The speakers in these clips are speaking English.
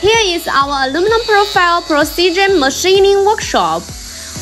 Here is our aluminum profile precision machining workshop.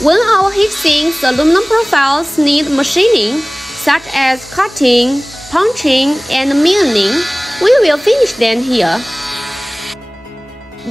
When our heat sinks aluminum profiles need machining, such as cutting, punching, and milling, we will finish them here.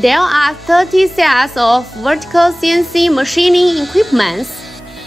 There are 30 sets of vertical CNC machining equipments,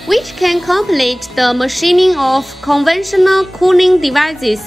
which can complete the machining of conventional cooling devices,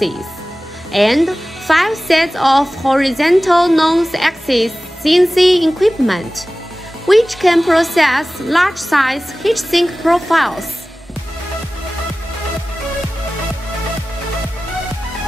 and 5 sets of horizontal non-axis CNC equipment, which can process large-size heatsink profiles.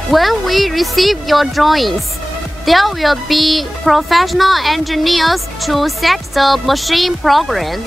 When we receive your drawings, there will be professional engineers to set the machine program.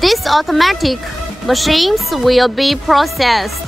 These automatic machines will be processed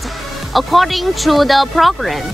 according to the program.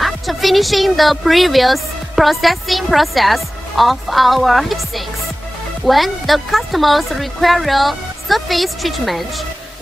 After finishing the previous processing process of our heat sinks, when the customers require surface treatment,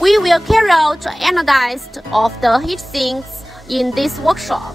we will carry out anodized of the heat sinks in this workshop.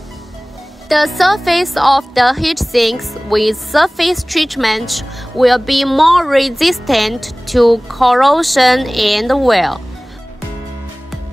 The surface of the heat sinks with surface treatment will be more resistant to corrosion and wear.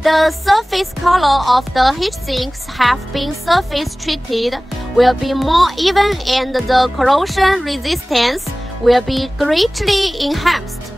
The surface color of the heat sinks have been surface treated will be more even and the corrosion resistance will be greatly enhanced.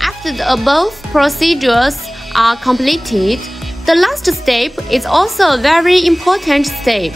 After the above procedures are completed, the last step is also a very important step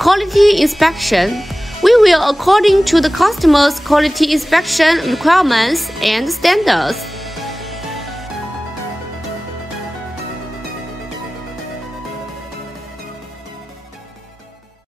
quality inspection. We will according to the customer's quality inspection requirements and standards